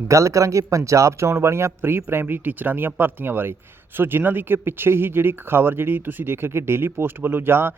ਗੱਲ ਕਰਾਂਗੇ ਪੰਜਾਬ 'ਚ ਆਉਣ ਵਾਲੀਆਂ ਪ੍ਰੀ ਪ੍ਰਾਇਮਰੀ ਟੀਚਰਾਂ ਦੀਆਂ ਭਰਤੀਆਂ ਬਾਰੇ। ਸੋ ਜਿਨ੍ਹਾਂ ਦੀ ਕਿ ਪਿੱਛੇ ਹੀ ਜਿਹੜੀ ਖਬਰ ਜਿਹੜੀ ਤੁਸੀਂ ਦੇਖਿਆ ਕਿ ਡੇਲੀ ਪੋਸਟ ਵੱਲੋਂ ਜਾਂ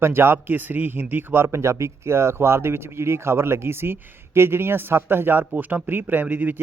ਪੰਜਾਬ ਕੇਸਰੀ, ਹਿੰਦੀ ਅਖਬਾਰ, ਪੰਜਾਬੀ ਅਖਬਾਰ ਦੇ ਵਿੱਚ ਵੀ ਜਿਹੜੀ ਖਬਰ ਲੱਗੀ ਸੀ ਕਿ ਜਿਹੜੀਆਂ 7000 ਪੋਸਟਾਂ ਪ੍ਰੀ ਪ੍ਰਾਇਮਰੀ ਦੇ ਵਿੱਚ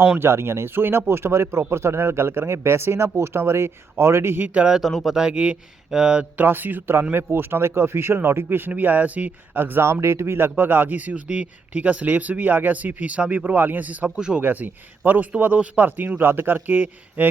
ਆਉਣ ਜਾ ਰਹੀਆਂ ਨੇ। ਸੋ ਇਹਨਾਂ ਪੋਸਟਾਂ ਬਾਰੇ ਪ੍ਰੋਪਰ ਸਾਡੇ ਨਾਲ ਗੱਲ ਕਰਾਂਗੇ। ਵੈਸੇ ਇਹਨਾਂ ਪੋਸਟਾਂ ਬਾਰੇ ਆਲਰੇਡੀ ਹੀ ਜਿਹੜਾ ਤੁਹਾਨੂੰ ਪਤਾ ਹੈ ਕਿ ਅ, 8393 ਪੋਸਟਾਂ ਦਾ ਇੱਕ ਅਫੀਸ਼ੀਅਲ ਨੋਟੀਫਿਕੇਸ਼ਨ ਵੀ ਆਇਆ ਸੀ। ਐਗਜ਼ਾਮ ਡੇਟ ਵੀ ਲਗਭਗ ਆ ਗਈ ਸੀ ਉਸ ਦੀ ਠੀਕ ਆ ਸਿਲੇਬਸ ਵੀ ਆ ਗਿਆ ਸੀ ਫੀਸਾਂ ਵੀ ਭਰਵਾ ਲਈਆਂ ਸੀ ਸਭ ਕੁਝ ਹੋ ਗਿਆ ਸੀ। ਪਰ ਉਸ ਤੋਂ ਬਾਅਦ ਉਸ ਭਰਤੀ ਨੂੰ ਰੱਦ ਕਰਕੇ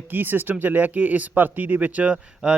ਕੀ ਸਿਸਟਮ ਚੱਲਿਆ ਕਿ ਇਸ ਭਰਤੀ ਦੇ ਵਿੱਚ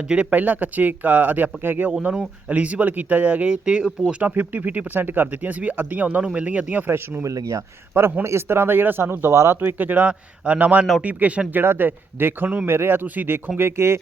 ਜਿਹੜੇ ਪਹਿਲਾਂ ਕੱਚੇ ਕ- ਅਧਿਆਪਕ ਹੈਗੇ ਆ, ਉਹਨਾਂ ਨੂੰ ਐਲੀਜੀਬਲ ਕੀਤਾ ਜਾਏਗਾ ਤੇ ਪੋਸਟਾਂ 50 50% ਕਰ ਦਿੱਤੀਆਂ ਸੀ ਵੀ ਅੱਧੀਆਂ ਉਹਨਾਂ ਨੂੰ ਮਿਲਣਗੀਆਂ ਅੱਧੀਆਂ ਫਰੈਸ਼ ਨੂੰ ਮਿਲਣਗੀਆਂ। ਪਰ ਹੁਣ ਇਸ ਤਰ੍ਹਾਂ ਦਾ ਜਿਹੜਾ ਸਾਨੂੰ ਦੁਬਾਰਾ ਤੋਂ ਇੱਕ ਜਿਹੜਾ ਨਵਾਂ ਨੋਟੀਫਿਕੇਸ਼ਨ ਜਿਹੜਾ ਦੇ- ਦੇਖਣ ਨੂੰ ਮਿਲ ਰਿਹਾ ਤੁਸੀਂ ਦੇਖੋਗੇ ਕਿ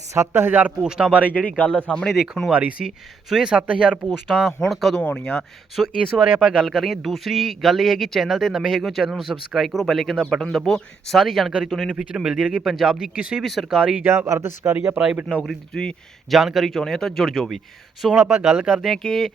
7000 ਪੋਸਟਾਂ ਬਾਰੇ ਜਿਹੜੀ ਗੱਲ ਸਾਹਮਣੇ ਦੇਖਣ ਨੂੰ ਆ ਰਹੀ ਸੀ। ਸੋ ਇਹ 7000 ਪੋਸਟਾਂ ਹੁਣ ਕਦੋਂ ਆਉਣੀਆਂ? ਸੋ ਇਸ ਬਾਰੇ ਆਪਾਂ ਗੱਲ ਕਰਾਂਗੇ ਦੂਸਰੀ ਗੱਲ ਇਹ ਹੈ ਕਿ ਚੈਨਲ ਤੇ ਨਵੇਂ ਹੈਗੇ ਹੋ ਚੈਨਲ ਨੂੰ ਸਬਸਕ੍ਰਾਈਬ ਕਰੋ ਬੈਲ ਆਈਕਨ ਦਾ ਬਟਨ ਦਬੋ। ਸਾਰੀ ਜਾਣਕਾਰੀ ਤੁਹਾਨੂੰ ਇਹਨੂੰ ਫਿਊਚਰ ਮਿਲਦੀ ਰਹੇਗੀ। ਪੰਜਾਬ ਦੀ ਕਿਸੇ ਵੀ ਸਰਕਾਰੀ ਜਾਂ ਅਰਧ ਸਰਕਾਰੀ ਜਾਂ ਪ੍ਰਾਈਵੇਟ ਨੌਕਰੀ ਦੀ ਤੁਸੀਂ ਜਾਣਕਾਰੀ ਚਾਹੁੰਦੇ ਹੋ ਤਾਂ ਜੁੜ ਜਾਓ ਵੀ। ਸੋ ਹੁਣ ਆਪਾਂ ਗੱਲ ਕਰਦੇ ਹਾਂ ਕਿ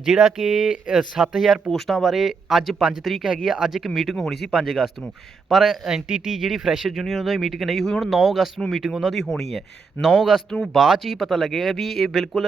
ਜਿਹੜਾ ਕਿ ਅ, 7000 ਪੋਸਟਾਂ ਬਾਰੇ ਅੱਜ 5 ਤਰੀਕ ਹੈਗੀ ਆ। ਅੱਜ ਇੱਕ ਮੀਟਿੰਗ ਹੋਣੀ ਸੀ 5 ਅਗਸਤ ਨੂੰ। ਪਰ ਐਨਟੀਟੀ ਜਿਹੜੀ ਫਰੈਸ਼ਰ ਯੂਨੀਅਨ ਉਹਨਾਂ ਦੀ ਮੀਟਿੰਗ ਨਹੀਂ ਹੋਈ। ਹੁਣ 9 ਅਗਸਤ ਨੂੰ ਮੀਟਿੰਗ ਉਹਨਾਂ ਦੀ ਹੋਣੀ ਹੈ। 9 ਅਗਸਤ ਨੂੰ ਬਾਅਦ ਚ ਹੀ ਪਤਾ ਲੱਗੇਗਾ ਵੀ ਇਹ ਬਿਲਕੁਲ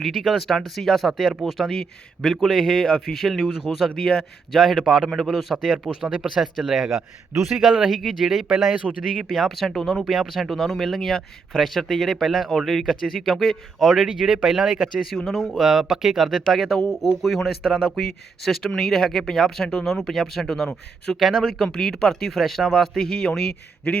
ਪੋਲੀਟੀਕਲ ਸਟੰਟ ਸੀ ਜਾਂ 7000 ਪੋਸਟਾਂ ਦੀ, ਬਿਲਕੁਲ ਇਹ ਅਫੀਸ਼ੀਅਲ ਨਿਊਜ਼ ਹੋ ਸਕਦੀ ਹੈ ਜਾਂ ਇਹ ਡਿਪਾਰਟਮੈਂਟ ਵੱਲੋਂ 7000 ਪੋਸਟਾਂ ਤੇ ਪ੍ਰੋਸੈਸ ਚੱਲ ਰਿਹਾ ਹੈਗਾ। ਦੂਸਰੀ ਗੱਲ ਰਹੀ ਕਿ ਜਿਹੜੇ ਪਹਿਲਾਂ ਇਹ ਸੋਚਦੀ ਕਿ 50% ਉਹਨਾਂ ਨੂੰ 50% ਉਹਨਾਂ ਨੂੰ ਮਿਲਣਗੀਆਂ ਫਰੈਸ਼ਰ ਤੇ ਜਿਹੜੇ ਪਹਿਲਾਂ ਆਲਰੇਡੀ ਕੱਚੇ ਸੀ, ਕਿਉਂਕਿ ਆਲਰੇਡੀ ਜਿਹੜੇ ਪਹਿਲਾਂ ਵਾਲੇ ਕੱਚੇ ਸੀ ਉਹਨਾਂ ਨੂੰ ਪੱਕੇ ਕਰ ਦਿੱਤਾ ਗਿਆ, ਤਾਂ ਉਹ ਉਹ ਕੋਈ ਹੁਣ ਇਸ ਤਰ੍ਹਾਂ ਦਾ ਕੋਈ ਸਿਸਟਮ ਨਹੀਂ ਰਿਹਾ ਕਿ 50% ਉਹਨਾਂ ਨੂੰ 50% ਉਹਨਾਂ ਨੂੰ। ਸੋ ਕਹਿੰਦਾ ਵੀ ਕੰਪਲੀਟ ਭਰਤੀ ਫਰੈਸ਼ਰਾਂ ਵਾਸਤੇ ਹੀ ਆਉਣੀ ਜਿਹੜੀ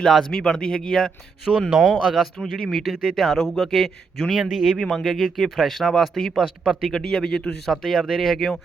ਲਾਜ਼ਮੀ ਬਣਦੀ ਹੈਗੀ ਆ। ਸੋ 9 ਅਗਸਤ ਨੂੰ ਜਿਹੜੀ ਮੀਟਿੰਗ ਤੇ ਧਿਆਨ ਰਹੂਗਾ ਕਿ ਯੂਨੀਅਨ ਦੀ ਇਹ ਵੀ ਮੰਗ ਹੈਗੀ ਕਿ ਫਰੈਸ਼ਰਾਂ ਵਾਸਤੇ ਹੀ ਭਰਤੀ ਕੱਢੀ ਜਾਵੇ ਜੇ ਤੁਸੀਂ 7000 ਦੇ ਰਹੇ ਹੈਗੇ ਹੋ,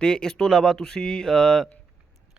ਤੇ ਇਸ ਤੋਂ ਇਲਾਵਾ ਤੁਸੀਂ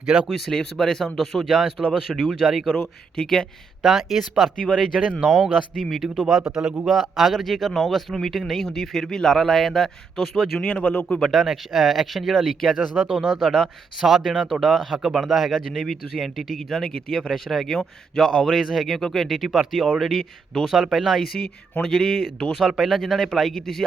ਜਿਹੜਾ ਕੋਈ ਸਿਲੇਬਸ ਬਾਰੇ ਸਾਨੂੰ ਦੱਸੋ ਜਾਂ ਇਸ ਤੋਂ ਇਲਾਵਾ ਸ਼ਡਿਊਲ ਜਾਰੀ ਕਰੋ, ਠੀਕ ਹੈ? ਤਾਂ ਇਸ ਭਰਤੀ ਬਾਰੇ ਜਿਹੜੇ 9 ਅਗਸਤ ਦੀ ਮੀਟਿੰਗ ਤੋਂ ਬਾਅਦ ਪਤਾ ਲੱਗੂਗਾ। ਅਗਰ ਜੇਕਰ 9 ਅਗਸਤ ਨੂੰ ਮੀਟਿੰਗ ਨਹੀਂ ਹੁੰਦੀ, ਫਿਰ ਵੀ ਲਾਰਾ ਲਾਇਆ ਜਾਂਦਾ। ਤਾਂ ਉਸ ਤੋਂ ਬਾਅਦ ਯੂਨੀਅਨ ਵੱਲੋਂ ਕੋਈ ਵੱਡਾ ਐਕਸ਼ਨ ਜਿਹੜਾ ਲਿਖਿਆ ਜਾ ਸਕਦਾ, ਤਾਂ ਉਹਨਾਂ ਦਾ ਤੁਹਾਡਾ ਸਾਥ ਦੇਣਾ, ਤੁਹਾਡਾ ਹੱਕ ਬਣਦਾ ਹੈਗਾ। ਜਿੰਨੇ ਵੀ ਤੁਸੀਂ ਐਨਟੀਟੀ ਜਿਨ੍ਹਾਂ ਨੇ ਕੀਤੀ ਹੈ ਫਰੈਸ਼ਰ ਹੈਗੇ ਹੋ ਜਾਂ ਓਵਰੇਜ ਹੈਗੇ ਹੋ, ਕਿਉਂਕਿ ਐਨਟੀਟੀ ਭਰਤੀ ਆਲਰੇਡੀ 2 ਸਾਲ ਪਹਿਲਾਂ ਆਈ ਸੀ। ਹੁਣ ਜਿਹੜੀ 2 ਸਾਲ ਪਹਿਲਾਂ ਜਿਨ੍ਹਾਂ ਨੇ ਅਪਲਾਈ ਕੀਤੀ ਸੀ,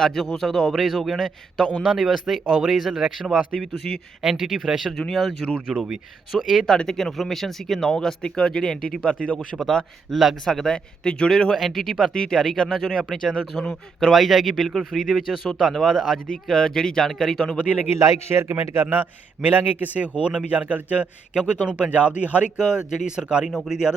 ਅੱਜ ਹੋ ਸਕਦਾ ਓਵਰੇਜ ਹੋ ਗਏ ਨੇ ਤਾਂ ਉਹਨਾਂ ਦੇ ਵਾਸਤੇ ਓਵਰੇਜ ਇਲੈਕਸ਼ਨ ਵਾਸਤੇ ਵੀ ਤੁਸੀਂ ਐਨਟੀਟੀ ਫਰੈਸ਼ਰ ਯੂਨੀਅਨ ਨਾਲ ਜ਼ਰੂਰ ਜੁੜੋ ਵੀ। ਸੋ ਇਹ ਤੁਹਾਡੇ ਤੱਕ ਇਨਫੋਰਮੇਸ਼ਨ ਸੀ ਕਿ 9 ਅਗਸਤ ਤੱਕ ਜਿਹੜੀ ਐਨਟੀਟੀ ਭਰਤੀ ਦਾ ਕੁਝ ਪਤਾ ਲੱਗ ਸਕਦਾ ਹੈ। ਤੇ ਜੁੜੇ ਰਹੋ ਐਨਟੀਟੀ ਭਰਤੀ ਦੀ ਤਿਆਰੀ ਕਰਨਾ ਚਾਹੁੰਦੇ ਆਪਣੇ ਚੈਨਲ ਤੇ ਤੁਹਾਨੂੰ ਕਰਵਾਈ ਜਾਏਗੀ ਬਿਲਕੁਲ ਫ੍ਰੀ ਦੇ ਵਿੱਚ। ਸੋ ਧੰਨਵਾਦ। ਅੱਜ ਦੀ ਕ- ਜਿਹੜੀ ਜਾਣਕਾਰੀ ਤੁਹਾਨੂੰ ਵਧੀਆ ਲੱਗੀ ਲਾਈਕ ਸ਼ੇਅਰ ਕਮੈਂਟ ਕਰਨਾ। ਮਿਲਾਂਗੇ ਕਿਸੇ ਹੋਰ ਨਵੀਂ ਜਾਣਕਾਰੀ ਚ, ਕਿਉਂਕਿ ਤੁਹਾਨੂੰ ਪੰਜਾਬ ਦੀ ਹਰ ਇੱਕ, ਜਿਹੜੀ ਸਰਕਾਰੀ ਨੌਕਰੀ ਦੀ, ਅਰਧ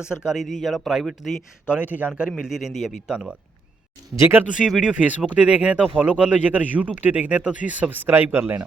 ਸਰਕਾਰੀ ਦੀ, ਜਿਹੜਾ ਪ੍ਰਾਈਵੇਟ ਦੀ, ਤੁਹਾਨੂੰ ਇੱਥੇ ਜਾਣਕਾਰੀ ਮਿਲਦੀ ਰਹਿੰਦੀ ਹੈ ਵੀ। ਧੰਨਵਾਦ। ਜੇਕਰ ਤੁਸੀਂ ਇਹ ਵੀਡੀਓ ਫੇਸਬੁੱਕ ਤੇ ਦੇਖਦੇ ਹੋ, ਤਾਂ ਫੋਲੋ ਕਰ ਲਓ। ਜੇਕਰ YouTube ਤੇ ਦੇਖਦੇ ਹੋ, ਤਾਂ ਤੁਸੀਂ ਸਬਸਕ੍ਰਾਈਬ ਕਰ ਲੈਣਾ।